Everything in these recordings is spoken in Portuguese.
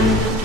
Thank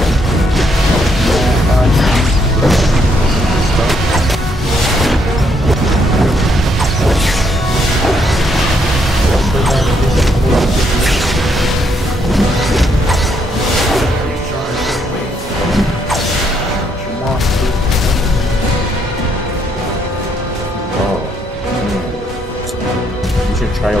trail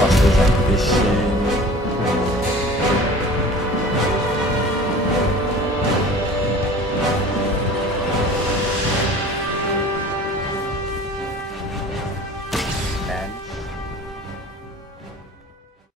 busters exhibition